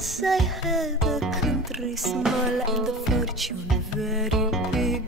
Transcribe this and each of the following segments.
Once I had a country small and a fortune very big.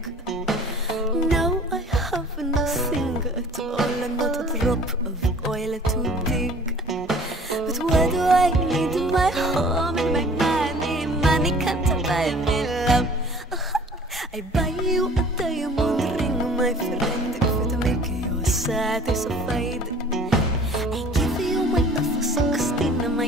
Now I have nothing at all and not a drop of oil to dig. But why do I need my home and my money? Money can't buy me love. I buy you a diamond ring, my friend, if it make you satisfied.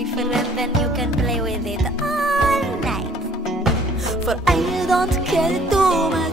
F-16, then you can play with it all night. For I don't care too much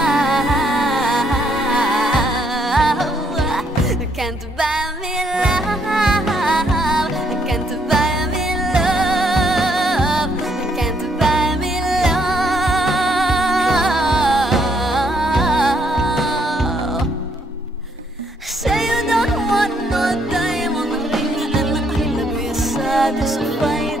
satisfied.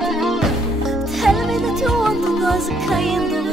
Tell me that you want those kind of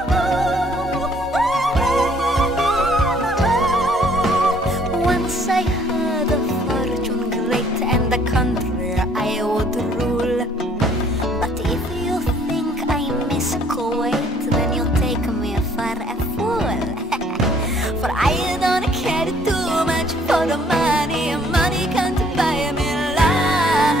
for I don't care too much for the money. Money can't buy me love.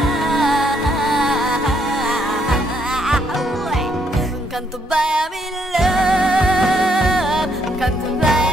Can't buy me love. Can't buy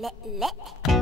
Le, le, le.